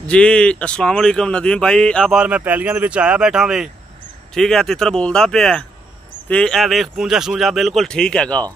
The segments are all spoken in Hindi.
ਜੀ, ਅਸਲਾਮ ਵਾਲੇਕਮ ਨਦੀਮ ਭਾਈ। ਇਹ ਬਾਰ ਮੈਂ ਪੈਲੀਆਂ ਦੇ ਵਿੱਚ ਆਇਆ ਬੈਠਾ ਵੇ। ਠੀਕ ਹੈ, ਤਿੱਤਰ ਬੋਲਦਾ ਪਿਆ ਤੇ ਇਹ ਵੇਖ ਪੂੰਜਾ ਸ਼ੂੰਜਾ ਬਿਲਕੁਲ ਠੀਕ ਹੈਗਾ।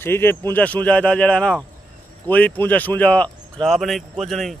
ਠੀਕ ਹੈ ਪੂੰਜਾ ਸ਼ੂੰਜਾ ਦਾ ਜਿਹੜਾ ਨਾ, ਕੋਈ ਪੂੰਜਾ ਸ਼ੂੰਜਾ ਖਰਾਬ ਨਹੀਂ, ਕੁਝ ਨਹੀਂ।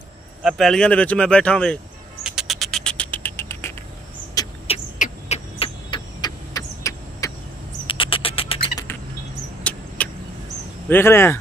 ਇਹ ਪੈਲੀਆਂ ਦੇ ਵਿੱਚ ਮੈਂ ਬੈਠਾ ਵੇ। ਵੇਖ ਰਹੇ ਆ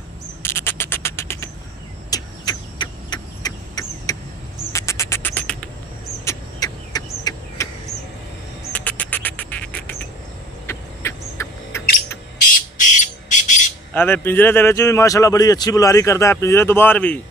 ਐਵੇਂ ਪਿੰਜਰੇ ਦੇ ਵਿੱਚ ਵੀ ਮਾਸ਼ਾਅੱਲਾ ਬੜੀ ਅੱਛੀ ਬੁਲਾਰੀ ਕਰਦਾ ਹੈ, ਪਿੰਜਰੇ ਤੋਂ ਬਾਹਰ ਵੀ।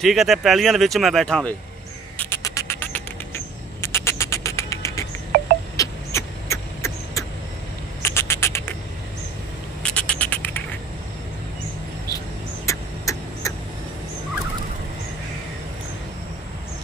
ਠੀਕ ਹੈ, ਤੇ ਪੈਲੀਆਂ ਦੇ ਵਿੱਚ ਮੈਂ ਬੈਠਾ ਵੇ।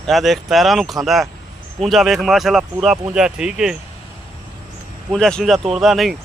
ਇਹ ਦੇਖ, ਪੈਰਾਂ ਨੂੰ ਖਾਂਦਾ ਪੂੰਜਾ ਵੇਖ, ਮਾਸ਼ਾਅੱਲਾ ਪੂਰਾ ਪੂੰਜਾ ਠੀਕ ਹੈ। ਪੂੰਜਾ ਸ਼ੁੰਜਾ ਤੋੜਦਾ ਨਹੀਂ।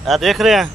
आ, देख रहे हैं।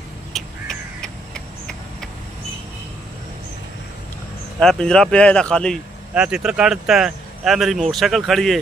ए, पिंजरा पे है खाली। ए, तितर काट देता है। ए, मेरी मोटरसाइकिल खड़ी है।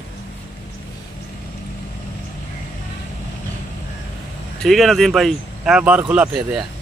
ठीक है, नदीम भाई। ए बार खुला फेर रहा है।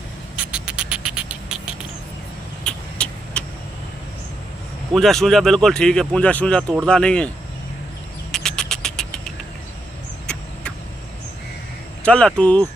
पूंजा शूंजा बिल्कुल ठीक है पूंजा शूंजा तोड़ता नहीं है। चल टू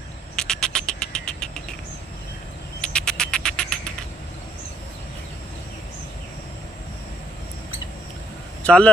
ਚੱਲ।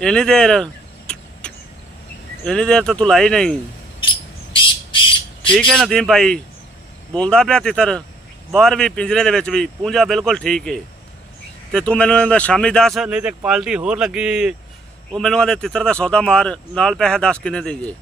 ਇੰਨੀ ਦੇਰ ਇੰਨੀ ਦੇਰ ਤਾਂ ਤੂੰ ਲਾਈ ਨਹੀਂ। ਠੀਕ ਹੈ ਨਦੀਮ ਭਾਈ, ਬੋਲਦਾ ਪਿਆ ਤਿੱਤਰ। ਬਾਹਰ ਵੀ, ਪਿੰਜਰੇ ਦੇ ਵਿੱਚ ਵੀ, ਪੂੰਜਾ ਬਿਲਕੁਲ ਠੀਕ ਹੈ ਤੇ ਤੂੰ ਮੈਨੂੰ ਇਹਦਾ ਸ਼ਾਮੀ ਦੱਸ, ਨਹੀਂ ਤੇ ਇੱਕ ਪਾਲਟੀ ਹੋਰ ਲੱਗੀ। ਉਹ ਮੈਨੂੰ ਆਦੇ ਤਿੱਤਰ ਦਾ ਸੌਦਾ ਮਾਰ, ਨਾਲ ਪੈਸੇ ਦੱਸ ਕਿੰਨੇ ਦੇਈਏ।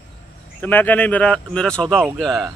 ਤੇ ਮੈਂ ਕਹਿੰਦਾ ਮੇਰਾ ਮੇਰਾ ਸੌਦਾ ਹੋ ਗਿਆ।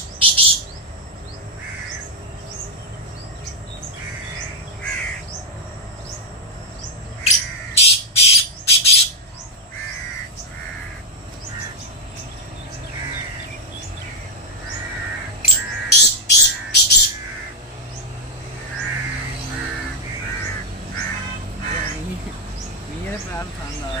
Van uh,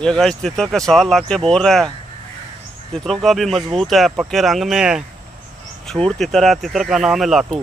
ये गाइस तितर के साल ला के बोल रहा है। तितरों का भी मज़बूत है पक्के रंग में है। छूर तितर है तितर का नाम है लाटू।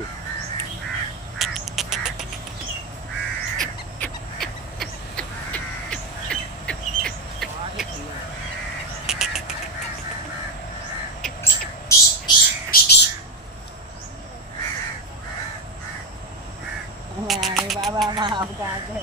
बाबा माफ़ कर दो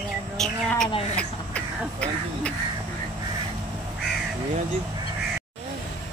मैं जी।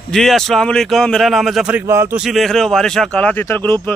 जी असलम मेरा नाम है ज़फ़र इकबाल। तुम देख रहे हो वारिशाह काला तितर ग्रुप।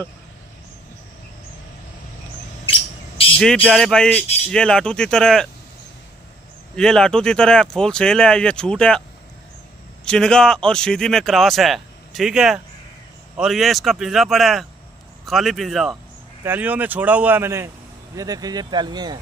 जी, प्यारे भाई, ये लाटू तितर है। ये लाटू तितर है, फुल सेल है, ये छूट है। चिनगा और शीदी में क्रास है, ठीक है? और ये इसका पिंजरा पड़ा है, खाली पिंजरा। पैलियों में छोड़ा हुआ है मैंने। ये देखिए, ये पैलियाँ हैं।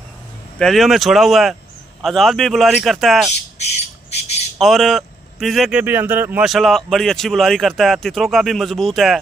पैलियों में छोड़ा हुआ है। आज़ाद भी बुलारी करता है। और पिंजरे के भी अंदर, माशाल्लाह, बड़ी अच्छी बुलारी करता है। तितरों का भी मज़बूत है।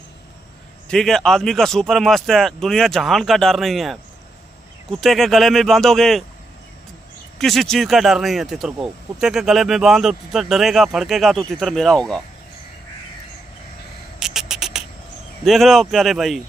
ठीक है, आदमी का सुपर मस्त है। दुनिया जहान का डर नहीं है। कुत्ते के गले में बांधोगे, किसी चीज़ का डर नहीं है तितर को। कुत्ते के गले में बाँध, तितर डरेगा, फड़केगा तो तितर मेरा होगा। देख रहे हो, प्यारे भाई?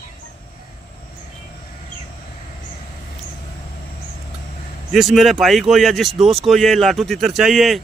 जिस मेरे भाई को या जिस दोस्त को ये लाटू तितर चाहिए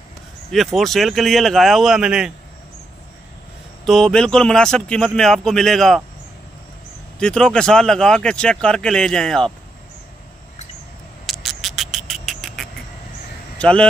ये फोर सेल के लिए लगाया हुआ है मैंने। तो बिल्कुल मुनासिब कीमत में आपको मिलेगा। तितरों के साथ लगा के चेक करके ले जाएँ आप। चल।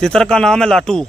तितर का नाम है लाटू।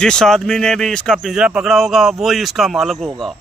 जिस आदमी ने भी इसका पिंजरा पकड़ा होगा, वो ही इसका मालिक होगा।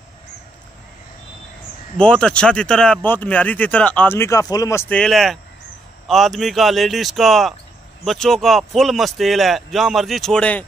बहुत अच्छा तितर है, बहुत म्यारी तितर है। आदमी का फुल मस्तेल है। आदमी का, लेडीज़ का, बच्चों का फुल मस्तेल है। जहाँ मर्ज़ी छोड़ें,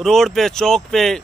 रोड पे, चौक पे,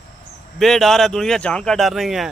बेडर है, दुनिया जान का डर नहीं है।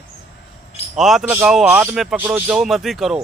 हाथ लगाओ, हाथ में पकड़ो, जो मर्ज़ी करो।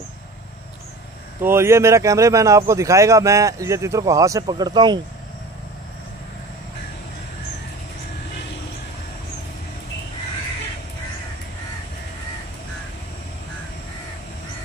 तो ये मेरा कैमरे मैन आपको दिखाएगा, मैं ये तितर को हाथ से पकड़ता हूँ।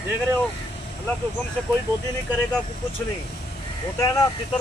देख रहे हो? अल्लाह के हुक्म से कोई बोती नहीं करेगा कुछ नहीं। होता है ना तितर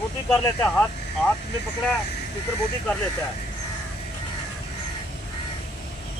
बोती कर लेता है, हाथ हाथ में पकड़ा है तितर बोती कर लेता है।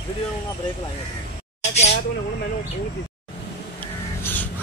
वीडियो में ब्रेक लाएँगे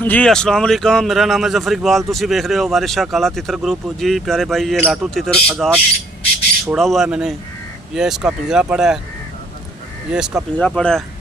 जी वालेकुम, मेरा नाम है ज़फ़र इकबाल। तुम देख रहे हो वारिशा काला तितर ग्रुप जी, प्यारे भाई, ये लाटू तितर आज़ाद छोड़ा हुआ है मैंने। ये इसका पिंजरा पड़ा है। ये इसका पिंजरा पड़ा है।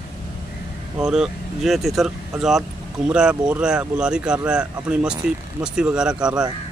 और ये तिथर आज़ाद घूम रहा है, बोल रहा है, बुलारी कर रहा है, अपनी मस्ती मस्ती वगैरह कर रहा है।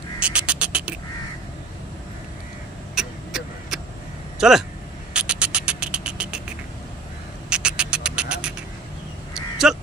चले। चल।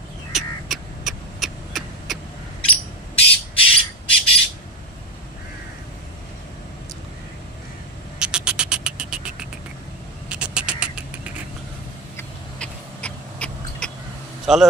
चल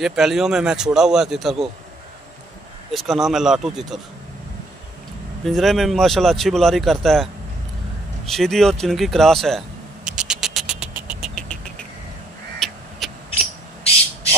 ये पैलियों में मैं छोड़ा हुआ है तितर को। इसका नाम है लाटू तितर पिंजरे में माशाल्लाह अच्छी बुलारी करता है। सीधी और चिनकी क्रास है।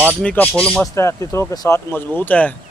आदमी का फुल मस्त है, तितरों के साथ मज़बूत है।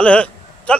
चल चल।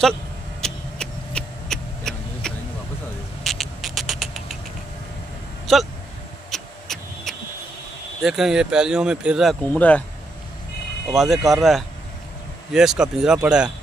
चल। चल। देखें, ये पैलियों में फिर रहा है, घूम रहा है, आवाज़ें कर रहा है। ये इसका पिंजरा पड़ा है।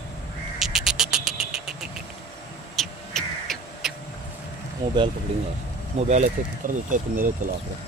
मोबाइल पकड़ूँगा। मोबाइल ऐसे पत्थर दो तो मेरे खिलाफ है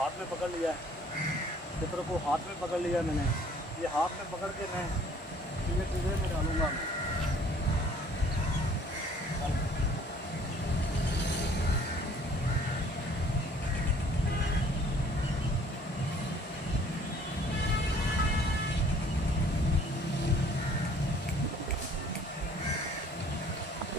हाथ में पकड़ लिया चित्र को हाथ में पकड़ लिया मैंने। ये हाथ में पकड़ के मैं तुझे चीज़ें में डालूँगा।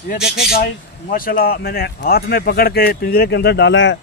ये देखे गाइस माशाल्लाह मैंने हाथ में पकड़ के पिंजरे के अंदर डाला है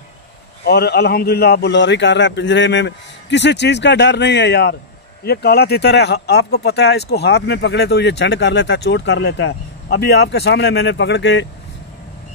और अल्हम्दुलिल्लाह बुलारी कर रहा है पिंजरे में। किसी चीज़ का डर नहीं है यार। ये काला तितर है आपको पता है, इसको हाथ में पकड़े तो ये झंड कर लेता है, चोट कर लेता है। अभी आपके सामने मैंने पकड़ के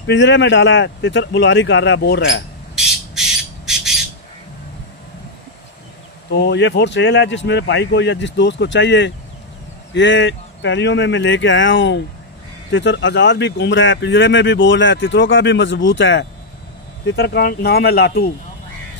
पिंजरे में डाला है, तितर बुलारी कर रहा है, बोल रहा है। तो ये फोर सेल है, जिस मेरे भाई को या जिस दोस्त को चाहिए, ये पहलियों में मैं लेके आया हूँ। तितर आज़ाद भी घूम रहा है, पिंजरे में भी बोल है, तितरों का भी मज़बूत है। तितर का नाम है लाटू।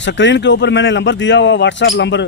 स्क्रीन के ऊपर मैंने नंबर दिया हुआ व्हाट्सएप नंबर।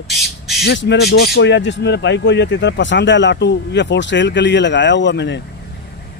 जिस मेरे दोस्त को या जिस मेरे भाई को ये तितर पसंद है लाटू, ये फोर सेल के लिए लगाया हुआ मैंने।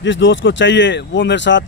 जिस दोस्त को चाहिए, वो मेरे साथ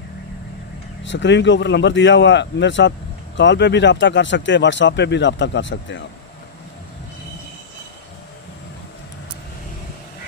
स्क्रीन के ऊपर नंबर दिया हुआ, मेरे साथ कॉल पे भी रबता कर सकते हैं व्हाट्सएप पे भी रबता कर सकते हैं आप।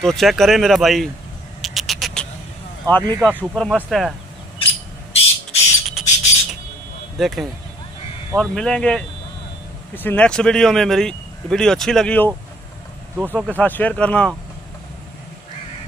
तो चेक करें मेरा भाई। आदमी का सुपर मस्त है। देखें। और मिलेंगे किसी नेक्स्ट वीडियो में। मेरी वीडियो अच्छी लगी हो दोस्तों के साथ शेयर करना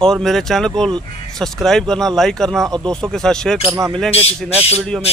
और मेरे चैनल को सब्सक्राइब करना लाइक करना और दोस्तों के साथ शेयर करना। मिलेंगे किसी नेक्स्ट वीडियो में।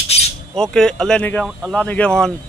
ओके अल्लाह निगे अल्लाह निगेवान।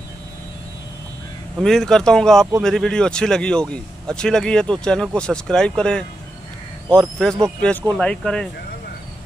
उम्मीद करता हूँ आपको मेरी वीडियो अच्छी लगी होगी। अच्छी लगी है तो चैनल को सब्सक्राइब करें और फेसबुक पेज को लाइक करें।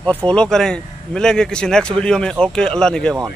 और फॉलो करें। मिलेंगे किसी नेक्स्ट वीडियो में। ओके अल्लाह निगेवान